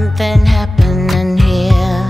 something happening here.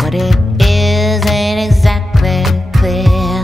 What it is ain't exactly clear.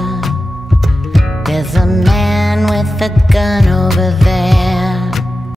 There's a man with a gun over there.